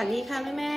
สวัสดีค่ะแม่แม่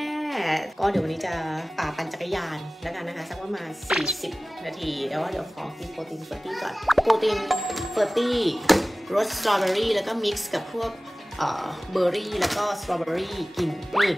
ก็เดี๋ยววันนี้จะพาปั่นจักรยานแล้วกันนะคะสักประมาณ 40 นาทีแต่ว่าเดี๋ยวขอกินโปรตีน Ferty ก่อน โปรตีน Ferty รสสตรอเบอรี่แล้วก็ mix กับพวกเบอร์รี่แล้วก็สตรอเบอรี่กินนี่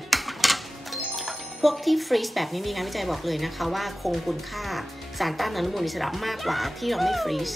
พวกที่ freeze แบบนี้มีงานวิจัยบอกเลยนะคะว่าคงคุณค่าสารต้านอนุมูลอิสระมากกว่าที่เราไม่ freeze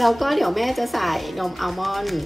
แล้วก็เดี๋ยวแม่จะใส่นมอัลมอนด์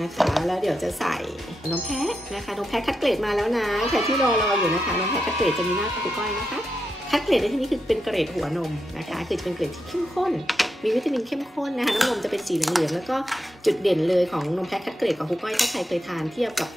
นะคะ แล้วเดี๋ยวจะใส่นมแพะนะคะนมแพะคัดเกรดมาแล้วนะใครที่รอรออยู่นะคะนมแพะคัดเกรดจะมีหน้าคุกก้อยนะคะคัดเกรดในที่นี้คือเป็นเกรดหัวนมนะคะคือเป็นเกรดที่เข้มข้น มีวิตามินเข้มข้นนะคะน้ำนมจะเป็นสีเหลืองๆแล้วก็จุดเด่นเลยของนมแพะคัดเกรดของคุกก้อยถ้าใครเคยทานเทียบกับ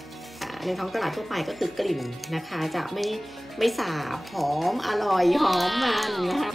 ในท้องตลาดทั่วไปก็คือกลิ่นนะคะ จะไม่ไม่สาบหอมอร่อยหอมมันนะคะ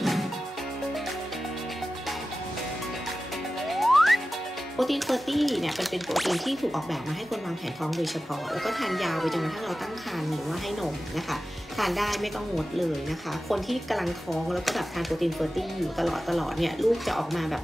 โปรตีน Ferty เนี่ยเป็นเป็นโปรตีนที่ถูกออกแบบมาให้คนวางแผนท้องโดยเฉพาะ แล้วก็ทานยาวไปจนกระทั่งเราตั้งครรภ์หรือว่าให้นมนะคะทานได้ไม่ต้องงดเลยนะคะ คนที่กำลังท้องแล้วก็แบบทานโปรตีน Ferty อยู่ตลอดตลอดเนี่ยลูกจะออกมาแบบ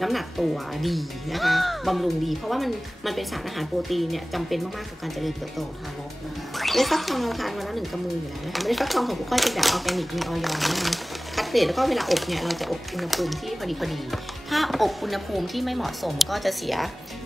น้ำหนักตัวดีนะคะบำรุงดี เพราะว่ามันมันเป็นสารอาหารโปรตีนเนี่ยจำเป็นมากๆกับการเจริญเติบโตของทารกนะคะเมล็ดฟักทองเราทานวันละหนึ่งกำมืออยู่แล้วนะคะเมล็ดฟักทองของครูก้อยเป็นแบบออร์แกนิกมีอย. นะคะ คัดเกรดแล้วก็เวลาอบเนี่ยเราจะอบอุณหภูมิที่พอดีพอดี ถ้าอบอุณหภูมิที่ไม่เหมาะสมก็จะเสีย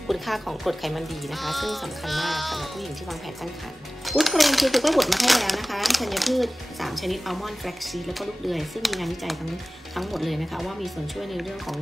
คุณค่าของกรดไขมันดีนะคะ ซึ่งสำคัญมากสำหรับผู้หญิงที่วางแผนตั้งครรภ์ Good Grain คือก็บดมาให้แล้วนะคะธัญพืช 3 ชนิดอัลมอนด์ flaxseed แล้วก็ลูกเดือย ซึ่งมีงานวิจัยทั้งทั้งหมดเลยนะคะ ว่ามีส่วนช่วยในเรื่องของ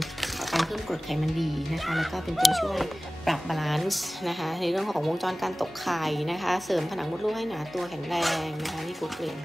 การเพิ่มกรดไขมันดีนะคะ แล้วก็เป็นตัวช่วยปรับ balance นะคะ ในเรื่องของวงจรการตกไข่นะคะ เสริมผนังมดลูกให้หนาตัวแข็งแรงนะคะนี่กูเกรน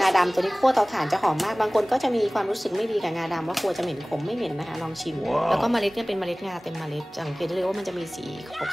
งาดำตัวนี้คั่วเตาถ่านจะหอมมาก บางคนก็จะมีความรู้สึกไม่ดีกับงาดำว่ากลัวจะเหม็นขมไม่เหม็นนะคะ ลองชิมแล้วก็เมล็ดเนี่ยเป็นเมล็ดงาเต็มเมล็ดสังเกตได้เลยว่ามันจะมีสี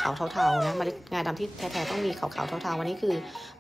ขาวๆเทาๆนะเมล็ดงาดำที่แท้ๆต้องมีขาวๆเทาๆวันนี้คือ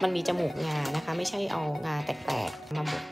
มันมีจมูกงานะคะ ไม่ใช่เอางาแตกๆมาบด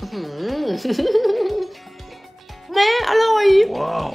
อื้อหือแม่อร่อย Wow.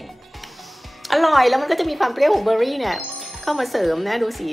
อร่อยแล้วมันก็จะมีความเปรี้ยวของเบอร์รี่เนี่ย เข้ามาเสริมนะดูสี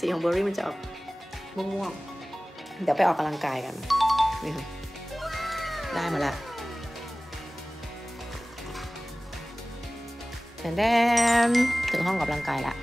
สีของเบอร์รี่มันจะออกม่วงเดี๋ยวไปออกกำลังกายกันนี่ค่ะได้มาละแดนถึงห้องออกกำลังกายละ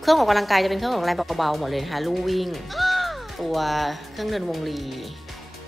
เครื่องออกกำลังกายจะเป็นเครื่องออกกำลังกายเบาๆหมดเลยนะคะลู่วิ่ง ตัวเครื่องเดินวงลี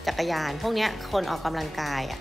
จักรยาน พวกเนี้ยคนออกกำลังกายอะ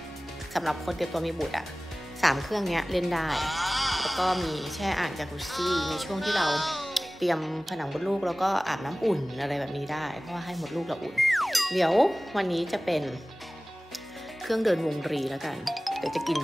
สำหรับคนเตรียมตัวมีบุตรอะสามเครื่องเนี้ยเล่นได้ แล้วก็มีแช่อ่างจากุซซี่ในช่วงที่เราเตรียมผนังมดลูกแล้วก็อาบน้ำอุ่นอะไรแบบนี้ได้ เพราะว่าให้มดลูกเราอุ่น เดี๋ยววันนี้จะเป็นเครื่องเดินวงรีแล้วกัน เดี๋ยวจะกิน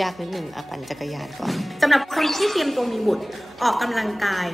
ยากนิดหนึ่งอปั่นจักรยานก่อนสำหรับคนที่เตรียมตัวมีบุตรออกกำลังกาย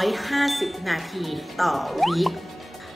150 นาทีต่อวีค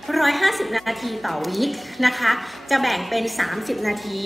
150 นาทีต่อวีคนะคะ จะแบ่งเป็น 30 นาที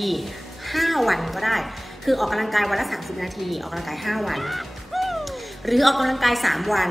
5 วันก็ได้ คือออกกำลังกายวันละ 30 นาที ออกกำลังกาย 5 วัน หรือออกกำลังกาย 3 วัน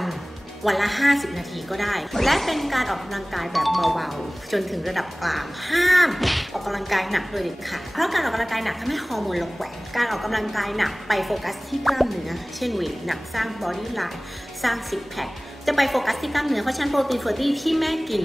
วันละ 50 นาทีก็ได้ และเป็นการออกกำลังกายแบบเบาๆ จนถึงระดับกลาง ห้ามออกกำลังกายหนักโดยเด็ดขาด เพราะการออกกำลังกายหนักทำให้ฮอร์โมนเราแกว่ง การออกกำลังกายหนักไปโฟกัสที่กล้ามเนื้อ เช่น weight หนักสร้าง body line สร้าง six pack จะไปโฟกัสที่กล้ามเนื้อ เพราะฉะนั้นโปรตีน Ferty ที่แม่กิน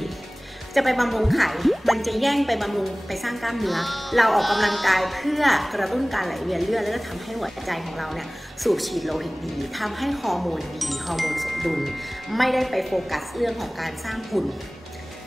จะไปบำรุงไข่มันจะแย่งไปบำรุงไปสร้างกล้ามเนื้อ เราออกกำลังกายเพื่อกระตุ้นการไหลเวียนเลือดแล้วก็ทำให้หัวใจของเราเนี่ยสูบฉีดโลหิตดีทำให้ฮอร์โมนดีฮอร์โมนสมดุล ไม่ได้ไปโฟกัสเรื่องของการสร้างหุ่น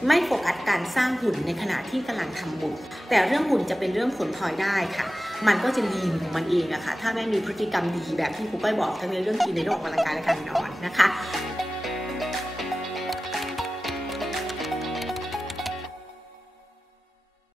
ไม่โฟกัสการสร้างหุ่นในขณะที่กำลังทำบุญแต่เรื่องหุ่นจะเป็นเรื่องผลพลอยได้ค่ะ มันก็จะลีของมันเองอะค่ะ ถ้าแม่มีพฤติกรรมดีแบบที่ครูก้อยบอกทั้งในเรื่องกินในเรื่องออกกำลังกายและการนอนนะคะ